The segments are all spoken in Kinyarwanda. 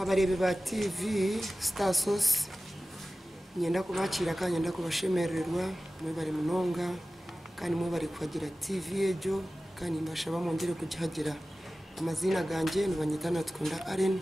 abarebi ba tv star source nyenda kubakira kandi nyenda kubashemererwa mwe bari munonga kandi mwe bari kuhagira tv ejo kandi mbashaba mwongere kugihagira amazina ganjye nibanyitana tukunda aren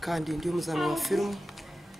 kandi ndi umuzana wa film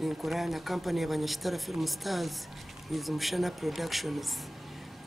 ninkora na kampani y'abanyashitara film stars biza umushana productions.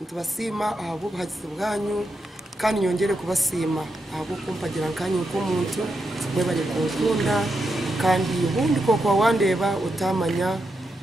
Ntubasima ahabwo ubuhagizi bwanyu kandi nyongere kubasima. Ahabwo kumpagira nkanya nk'umuntu mwe bari kunkunda. Kandi ubundi koko wandeba utamanya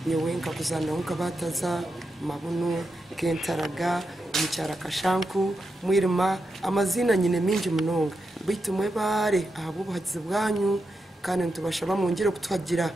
nyewe nkakuzanira nk'ukabataza mabuno kentaraga omukyara kashanku mwirima amazina nyine mingi munonga. Bitu mwe bare ahabwo ubuhagizi bwanyu kandi ntubashaba mwongere kutuhagira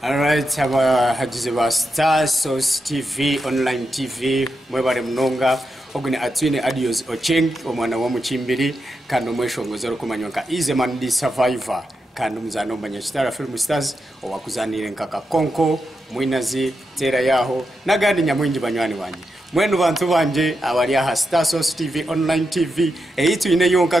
Alright, abahagizi ba Star Source TV, online TV, mwebale munonga. Ogune atwine adios ocheng omwana wa mukimbiri kandi omweshongozi orukumanywa nka easy man the survivor kandi mzano omanya chitara Film Stars owakuzanire nkaka konko mwinazi tera yaho nagandi nyamwingi banywani banje mwenu bantu banje abali aha Star Source TV online TV eyitwine yonka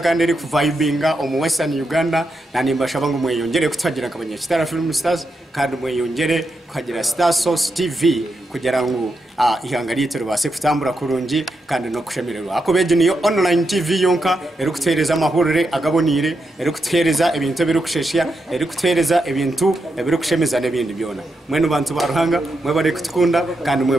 kandi eri kuvibinga omu Western Uganda na nimbashaba mwe mweyongere kutwagira kabanya Star Film Stars kandi mweyongere kuhagira Star Source TV kugira ngo ah, ihanga ryitu ribase kutambura kurungi kandi no kushemererwa ako beje niyo online TV yonka eri kutereza amahurire agabonire eri kutereza ebintu biri kusheshya eri kutereza ebintu ebiri kushemeza n'ebindi byona. Mwenu bantu baruhanga mwe bari kutukunda kandi mwe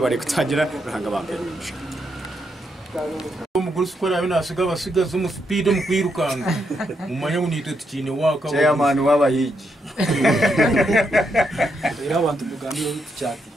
bari kutagira ruhanga bampera umugisha omuguru sikora abe nasiga abasigaza omu sipiidi omu kwirukanga mumanye ngu niitwe tukiine waka chairman w'abahigi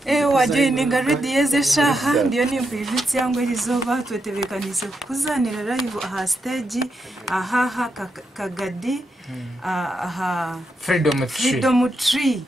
Eh, wajoininga rediyo eshaha ndiyo ninkwijutsi yangu erizoba twetebekanise kukuzanira live aha stage ahaha Ka- kagadi ah, aha freedom tree. Freedom tree.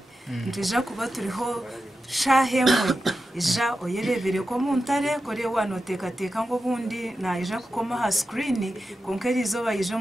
Ntija kuba turiho shaha emwe. Ija oyerebere ko muntare kore wanoteekateeka ngo obundi naija kukoma aha screen konka erizoba ije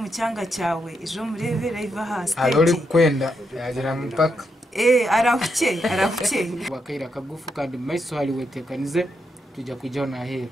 kyawe ije omurebe live aha ari uri stage kwenda yagira mupaka Eh, arahuke arahuke wakaira kagufu kandi mu maiso hari wetekanize tujya kujyaho nahera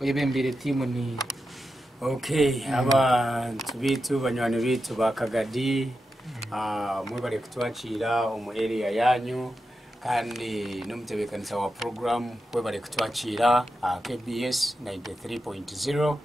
oyebembere timu ni okay abantu bitu banywani bitu ba kagadi. Ah, mwe bari kutwakira omu area yanyu. Kandi n'omutebekanisa wa program mwe bari kutwakira ah, kbs 93.0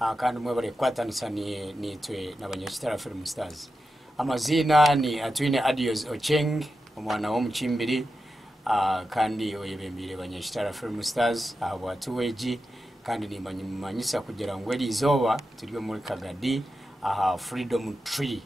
ah, kandi mwe bari kukwatanisa ni- nitwe n'abanyakitara film stars. Amazina ni atwine adios ocheng omwana w'omukimbiri Ah, kandi oyebembire banyashitara film stars aha bwatuweji kandi nimanyisa kugira ngo eri izooba turi muri kagadi aha freedom tree.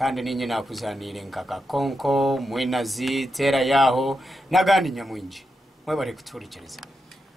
Kandi ninye nakuzanire nka kakonko mwenazi tera yaho n'agandi nyamwingi mwebare kuturikiriza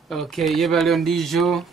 okay yebaliyo ndijo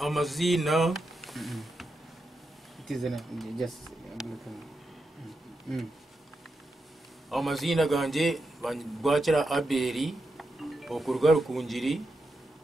amazina. Mm. amazina ganje bwakira aberi okuruga rukungiri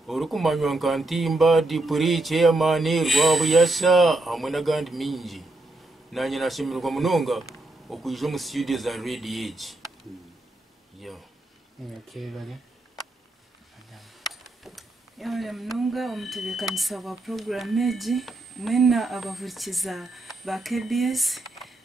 orukumanywa nka ntimba dipuri chairman rwabuyasha hamwe n'agandi mingi. Nanye nashemererwa munonga okwija omu studio za yeah. okay bali yawere munonga omutebekanisa bwa porogaramu egi mwena abahurikiza ba kbs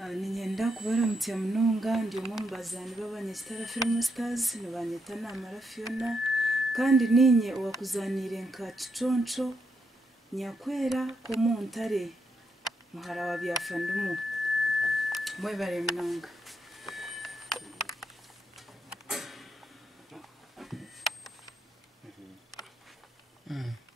ah, ninyenda kubaramutya munonga ndi omwe omu bazaani b'abanyakitara film stars nibanyeta namara fiona kandi ninye owakuzaniire nka kiconco nyakwera k'omuntare muhara wa byafandumu mwebare munonga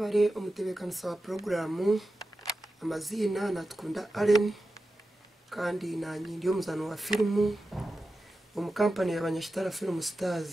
bari umutebekanisa wa porogaramu amazina natukunda aren kandi nanyindi y'omuzano wa filimu omu kampani y'abanyashitara filimu stars.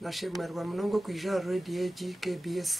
Nashemererwa munonga kwija redi egi kbs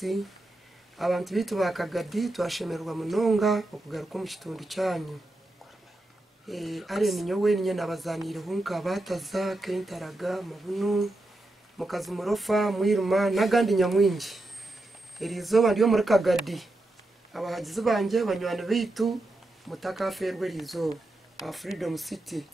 abantu bitu ba kagadi twashemererwa munonga okugaruka omu kitundu kyanyu. Eh, aren nyowe ninye nabazanireho nka bataza kentaraga mabunu mukazi murofa mwirima n'agandi nyamwingi. Iri zuba ryo muri kagadi. Abahagizi banjye banywani bitu mutakaferwe iri zuba a freedom city.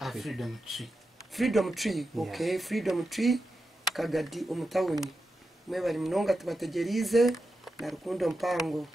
Ah freedom tree. Freedom tree okay freedom tree kagadi umutawuni mwe bari munonga tubategerize. Na rukundo mpango.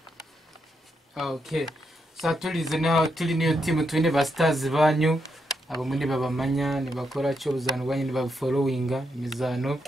Ah okay. Sa tulize naho turi niyo timu twine ba stars banyu. Abo muri babamanya nibakora cyo buzano bwanyu nibafolowinga imizano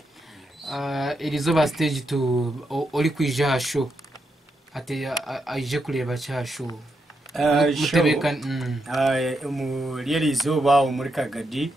Ah, irizo ba stage tu uri kwija show ate a- aije kureba cya show show, mutebeka mm, eh, muri iri zuba muri kagadi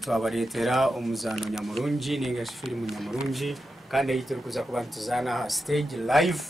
twabaretera omuzano nyamurungi ningashi filimu nyamurungi kandi turi kuza kuba ntuzana aha stage live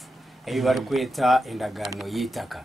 eyi bari kweta endagano y'itaka.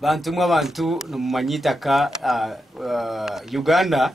Bantu mwe abantu nimumanya itaka ah, ah, uganda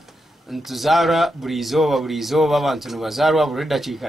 ntuzara buri izooba buri izooba abantu nibazarwa buri dakiika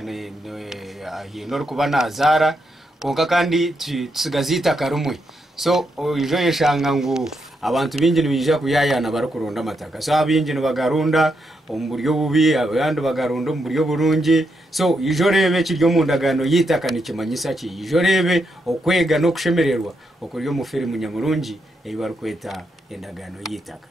hino orikuba nazara konka kandi tu- tusigaze itaka rumwe. So ijo yeshanga ngu abantu bingi nibija kuyayana barikuronda amataka. So abingi nibagarunda omu buryo bubi abandi bagarunda omu buryo burungi. So ijo rebe kiryo mu ndagano y'itaka nikimanyisa ki? Ijo rebe okwega n'okushemererwa okuri omu firimu nyamurungi eyi barikweta endagano y'itaka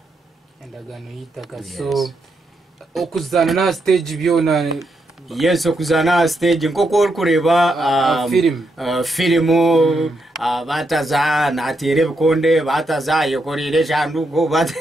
endagano y'itaka Yes. so okuzana na stage byona yes okuzana aha stage. Nk'uko orikureba Ah, um, filimu. ah, bataza natera ebikonde bataza yekoreire eshanduku bata-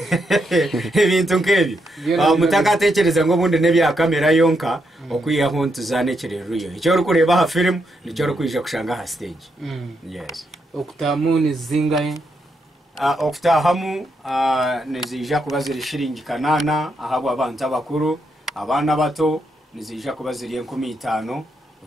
ebintu nk'ebyo. Byona Ah, bino- mutakatekereza ngu obundi nebya kamera yonka okwihaho ntuzana ekireruyo ekyo orikureba aha filimu nikyo orikwija kushanga aha stage. Mm. yes. Okutamu nizingahe Ah, okutahamu ah, nizija kuba ziri shiringi kanaana ahabwa abantu abakuru abaana bato nizija kuba ziri enkumi itaano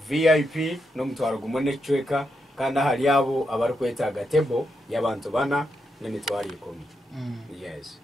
vip n'omutwaro gumwe n'ekicweka kandi ahari abo abarikwetaaga tebo y'abantu bana n'emitwaro ikumi. Mm. yes.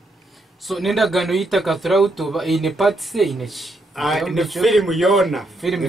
So n'endagano y'itaka oba eine part se eine ki? Ah, ni filimu yona. Filimu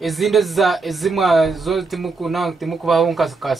izindi ezimwe timukubaho nka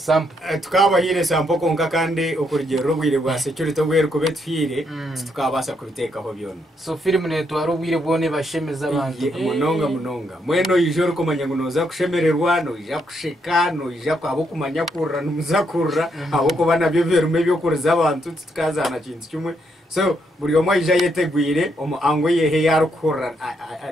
sampo konka kandi okurugero rw'obwire bwa mm. security obwere kube tuhire mm. tukabaasa kubiteekaho byona. So filimu netwara obwire bwona ebashemeza abantu. munonga eh. munonga. Mwene oija orikumanya ngu nooza kushemererwa noija kusheka noija habwokumanya kurra numuza kurra. Mm. Habwokuba nabyo birimu ebyokuriza abantu titukazaana kintu kimwe. So buri omwe aija yetegwire omuhango yehe yarikuhurra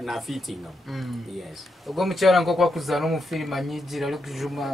nafitingamu Mm. yes. Ubwo mucyara nko kwakuzana umufilime anyigira ari kujuma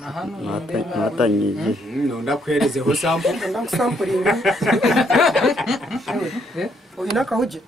na hano ndeba- natanyije Mm, nonda kuherezeho sampo Enda nkusampuringa Eh? oyina akahuje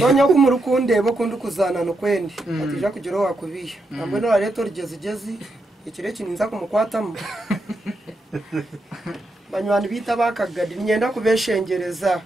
nonya ko umuri kundeba ukundi ukuzanana ukwendi atija kugira uwo wakubiha ntabwo nora leta origezi igezi ikire kininza kumukwatamu? banywani bita bakagadi ninyenda kubeshengereza.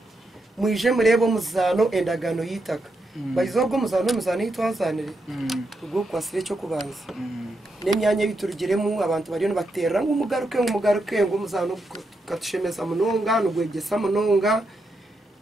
Mwije murebe omuzano endagano y'itaka. Bayize obwo omuzano omuzano yitwazanire. Mm, ubwo kwasire cyo kubanza. Mm. n'emyanya biturugiremu abantu bariyo nibaterera ngo umugaruke ngo umugaruke ngo omuzano katushemeza munonga nugwegesa munonga.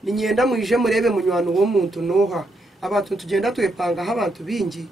Ninyenda mwije murebe munywani w'omuntu noha abantu tugenda twepangaho abantu bingi.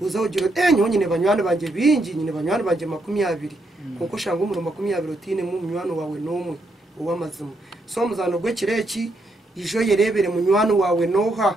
Uza ugira uti eh nyine banywani banjye bingi? Nyine banywani banjye makumyabiri kuko ushanga umuro makumyabiri utinemu munywani wawe n'umwe uw'amazima so omuzano gw'ekireki ijo yerebere munywani wawe noha.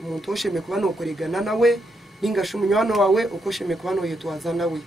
Umuntu osheme kuba nokuregana nawe ningasha munywani wawe uko osheme kuba noyetwaza nawe.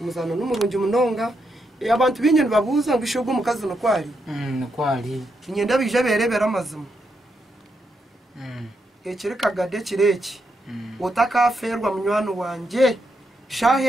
Omuzano n'umurungi munonga Eh, abantu bingi nibabuuza ngu isho gw'omukazi nokwari Mm, kwali ninyenda bije berebera amazima Mm, ekirikagade kireki. Mm. utakaferwa munywani wanje shaha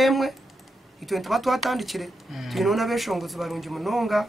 emwe itwe ntuba twatandikire twine n'abeshongozi barungi munonga.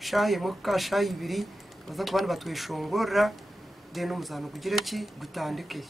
Shaha emwe kuka shaha ibiri. Baza kuba nibatweshongorera then omuzano gugire ki gutandike.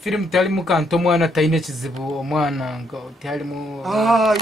Filime talimu kanto omwana taine ekizibu omwana nga talimu Ah,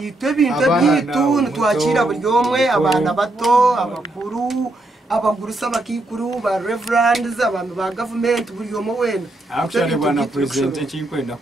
Abaana, ebiitu omuto, nitwakira buri omwe abaana bato abakuru abagurusi abakikuru ba reverands abantu ba gavumenti buri omwe wena. Actually bwana bintu president ekinkwenda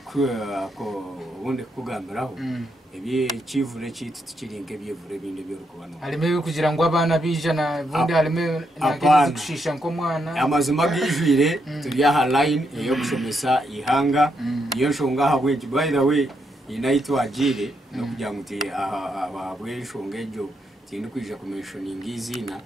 ko- ubundi kukugambiraho Mm. Ebyekivure kitu tikiri nk'ebyevure ebindi ebyorikuba no harimo ebi kugira ngo abana bijana bundi Ap- harimo apana. nagezi kushisha nk'omwana. Amazima gijwire turi aha line eyokushomesa ihanga iyo nshonga aha bwegi by the way inaitwagire nokugira ngu ti aha habw'enshonga egyo tindi kwija kumenshoninga izina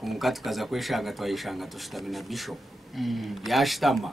konka tukaza kweshanga twayeshanga tushitami na bishop. Mm, yashitama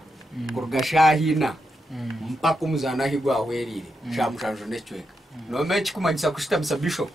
kuruga shahina. Mm. mpaka omuzana ahi gwahwerire shamushanjo n'ekicweka nome ekikumanyisa kushitamisa bishop.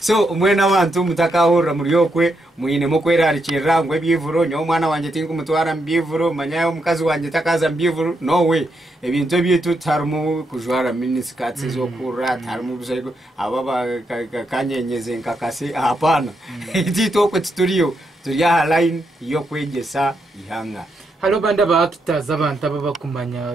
So umwe n'abantu mutakahurira muri yokwe mwinemo kwerarikirira ngo ebyivuro nyo omwana wanje tinkumutwara mubyivuro manya omukazi wanje takaza mubyivuro nowe. Ebintu ebyitu tarimu kujwara minisikatsi zokurra tarimu busaigo aba ba- ka- ka- kanyenyeze nkakasi hapana. Ititu okwe tituriyo turi aha line yokwegesa ihanga hariho abandi abakitaza abantu aba bakumanya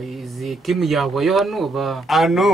izi timu yawe yo hano ba mm. hano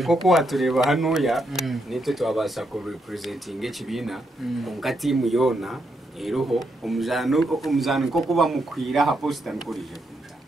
nk'uko watureba hanoya mm. nitwe twabasha kurepurezentinga ekibiina mm. nka timu yona eriho omuzano omuzano nk'oku bamukwira aha posita nikurije kumuzano.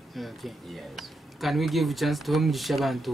Kandi wigive chance tuwe mugisha abantu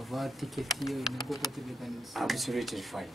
ova tiketi yo nk'uko tubikanisa absolutely fine.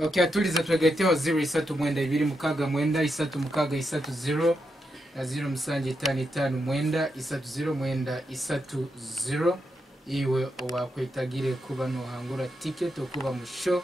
Okay atuliza twegete wa 0 isatu mwenda ibiri mukaga mwenda isatu mukaga isatu 0 na zero musange itanu itanu mwenda isatu zero mwenda isatu zero. Iwe wakwetagire kuba nohangura ticket okuba mu show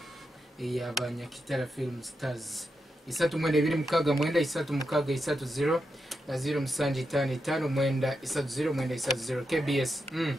eyabanyakitara film stars. Isatu mwenda ibiri mukaga mwenda isatu mukaga isatu zero. Na zero musange itanu itanu mwenda isatu zero mwenda isatu zero. Kbs mm.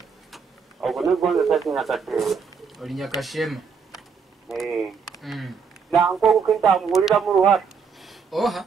ubwo ni bwo ndashatse nyakatero uri nyakashema? Eh. mm. nanko kuko ntamuhuriramo uruhare oha.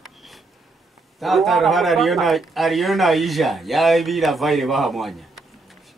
Tata ruhara ariyo na ariyo naija yabira vaire bahamwanya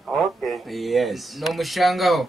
okay yes. No mushangaho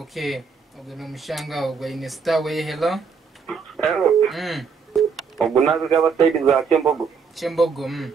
okay ubwo ni umushangaho gwa inesita we hello? Mm. ubwo naziga abasaidi za kembogo chembogo mm.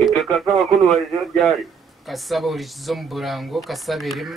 itwe kasaba kunubariza iyo ryari kasaba urikizo mu burango kasabiremu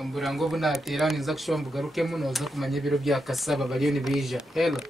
omuburango bunatera ninza kushuba mbugarukemu noza kumanya ebiro bya kasaba bariyo nibija hello?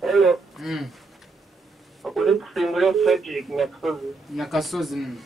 Hello. Mm. Ubwo ni gusimbura frederick nyakisozi nyakasozi mm.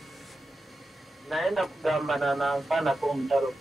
naenda kugambana na mfana ko mutaro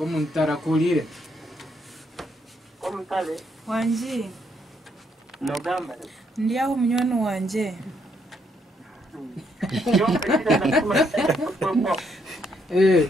omuntara kulire ko mutare wanji nogambane ndi aho munywani wanje eh.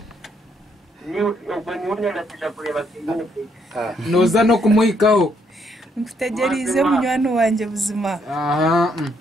ubwo ni we unyandikisha kureba siginiki noza no kumuhikaho nkutegerize munywani wanje buzima. Aha mm.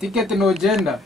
tiketi nogenda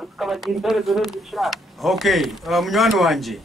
tukabagira intore zone zishaka okay uh, munywani wanje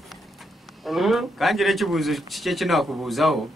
kangire ekibuuzo kiki kinakubuuzaho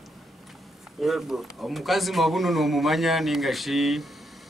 yego. Omukazi mabuno nomumanya ningashi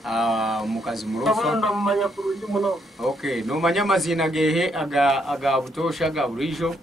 ah, omukazi murofa? Kabona ndamumanya ku rugi muno. Okay nomanya amazina gehe aga aga butosha aga burijo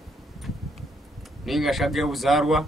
ningashi ag'ebuzarwa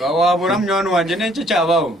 wawabula munywani wange nekyo kyabaawo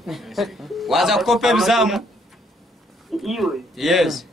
waza kukopa ebizaamu yes.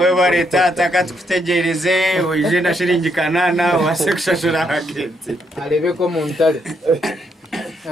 Webare tata katikutegereze oije na shiringi kanana wase kushashura agenti arebeko muntare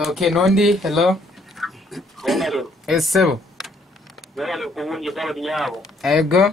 okay nondi hello? Esebo ego?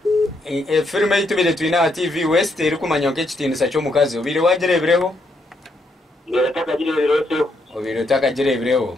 Eh, eh, efilime eyitumire tulina tv west erikumanyako ekitindisa ky'omukazi. Obire wagirebireho obire otakagirebireho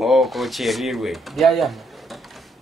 okoki oh, ebirwe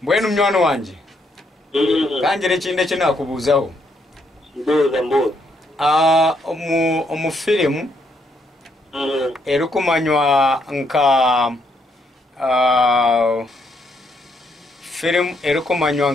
mbwenu munywano wange? Kangire ekindu ekinakubuuzawo ah, omu firimu erikumanywa nka ah, firimu erikumanywa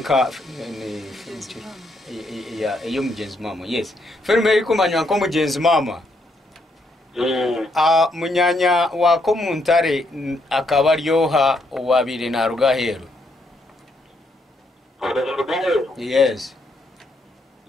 ey'omugenzi mama yes. Firimu erikumanywa nk'omugenzi mama. Mm. Ah, munyanya wako mu ntare akaba aryoha owabire naruga heru Agarugayo yes.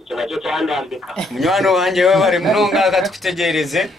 Munywani wanjye we bari munonga akatukutegereze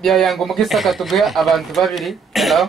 byayanga umugisa akatuguhe abantu babiri. Hello.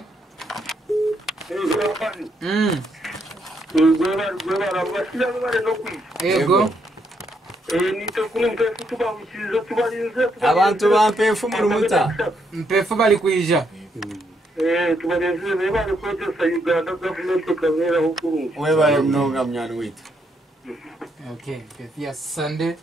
Ego abantu bampeefu mu rumuta mpefu bali kwija we bari munonga munywani witu okay pethi ya sunday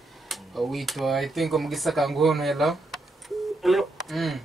witwa i think omugisa kanguhono hello Hello. mm.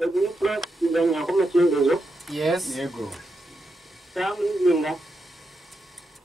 Ebi plus ibanya ko masingezo. yes yego Tamu zinga.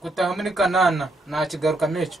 Kutaha muri kanana nakigaruka meco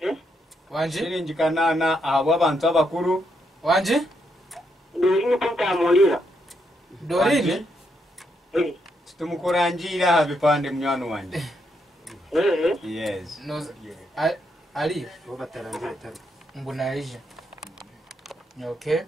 Eh? wanje? Shiringi kanana ahabwa abantu abakuru wanje? Ndori ni pota molira. dorini Eh. tumukurangira aha bipande mnywano wanje. Eh. eh. yes. Noza- a- ali? Bo batarangira tari. Mbunaija okay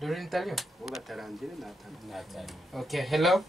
dorini taliyo bo batarangira natari okay hello?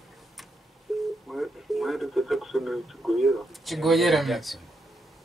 mwaherekeza kusomero kigoyera kigoyera mitsu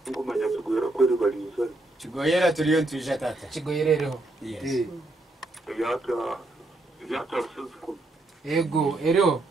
ngumanya kigoyera kweri baliza kigoyera turiyo ntuja tata kigoyera eriho. Yes. Eh. Yata yata rusizi kumi. Ego eriho.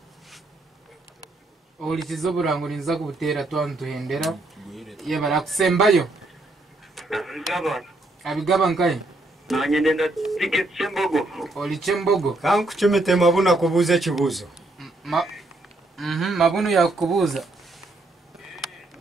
Uhurikiza uburango niza kubutera twanu tuhembera mm, ye barakusembayo abigabankaye nanye ndenda tiketi chembogo. Oli chembogo. Kankuchumitema buna kubuza chibuzo Mhm, mabunu yakubuuza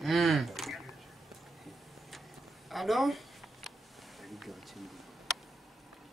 mm. alo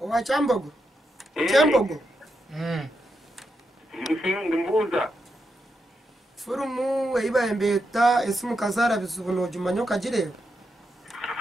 owa kyambogo kyambogo Mm. Ndimbuza. furumu weibaye mbeta ese umukazara bizubu noja umanya ukagireba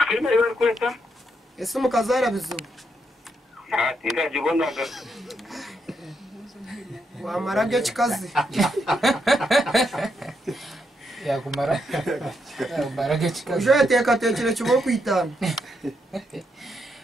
Kima yo kweta. ese umukazara bizubu Ah, tingajibonaga. wamarage kikazi yakumara yakumaraga ujo kikazi yatekatekere kibo kwitana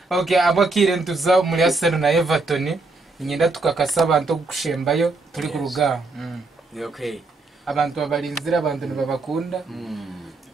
okay abakire ntuza muri arsenal na everton inyenda tukakasa abantu okushembayo turi ku rugaho mm. okay. Abantu babarinzira abantu nibabakunda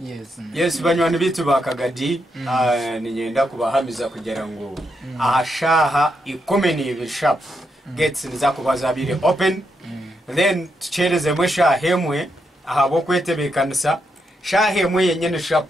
yes mm. yes banywani bitu ba kagadi ah, ninyenda kubahamiza kugira ngo ahashaha ikomeni ibishapu. Gates niza kuba zabire open. Then tucerezemu eshaha emwe ahabo kwetebekanisa shaha emwe yenyene shapu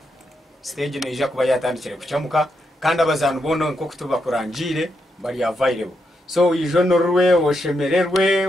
stage neija kuba yatandikire kucamuka kandi abazanu bono nko kutubakurangire bari available so ijo norwe oshemererwe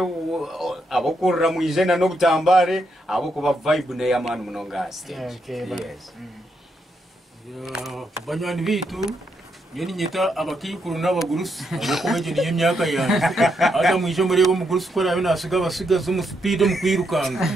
abokurira mwijena n'obutambare abo kuba vibe neyamani munonga stage. Okay, yes. Ya, banywani bitu. Niyo ninyeta abakikuru n'abagurusi abokubeje niyo myaka yanjye hata mwisho murebe omugurusi korayo nasiga abasigaza omu speed omu kwirukanga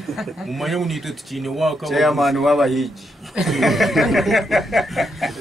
mumanya ngu nitwe tukine waka chairman w'abahigi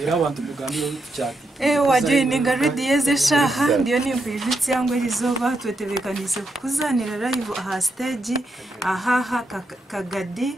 era abantu mugambire tucyati Eh, wajoininga rediyeze shaha. ndiyo nimpwivitsi yangu erizoba. Twetebekanise kukuzanira live aha stage ahaha Kaka- kagadi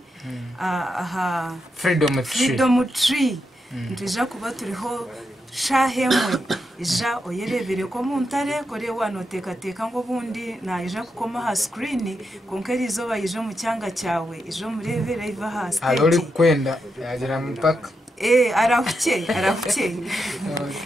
ah, aha freedom tree. Tree ntija kuba turiho shaha emwe ija oyerebere. Ko muntare kore wanotekateka ngo bundi naija kukoma aha screen konka erizoba ije mu cyanga cyawe ijo murebe live aha alori stage kwenda yagira mpaka. Eh, arahukeye arahukeye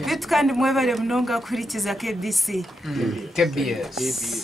bitu kandi mwebare munonga akurikiza kbc kbs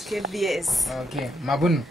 kbs okay mabunu.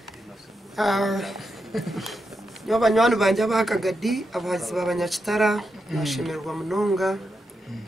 Nyo banywani banje abakagadi abahazi b'abanyakitara nashemererwa munonga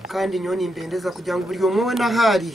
kandi nyo nimbendeza kugira ngo buri umwe we nahari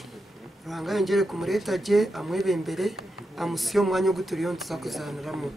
ruhanga yongere kumuretage amwebembere amusiye umwanya wo guturiyo ntuza kuzaniramo.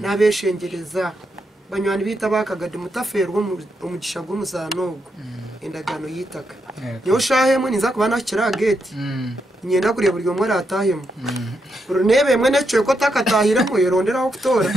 N'abeshengereza banywani bita bakagadi mutaferwa umugisha gw'umuzanogo endagano yitaka. Niyo ushahemo niza kuba nakira ngenda kureba buri umwe aratahemo runebe mwe necuye ko takatahiramo yeronderaho kutora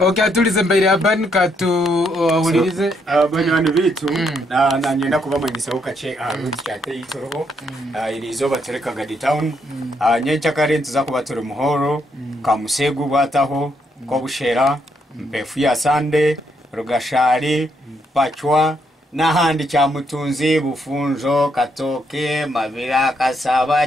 okay atulize mbere ya bani katu uh, so, uh, bani bantu bitu mm. na na nyenda kubamanyisa ukache aruzi uh, mm. cyate itoroho mm. uh, irizo batereka gadi town mm. uh, nyencha karenti za kubatore muhoro mm. kamusegu bwataho mm. ko bushera mm. mpefu ya sande rugashari mm. pachwa n'ahandi cyamutunzi bufunjo katoke mabira kasaba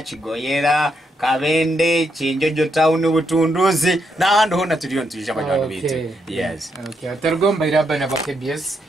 kigoyera kabende kinjojo town butunduzi. N'ahandi hona turiyo ntuje abanywani bitu Okay. yes. Okay. Atargo mbere ya bani aba kbs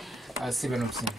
asibe n'obusinga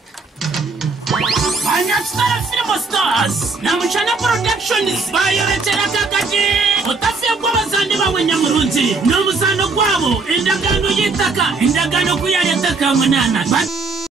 banyakitara filimo stars na mucana productions bayorekera kakati utafiye kw'abazandi bawe nyamurunzi. N'omuzano gwabo endagano y'itaka endagano kuyayetaka munana. Ba-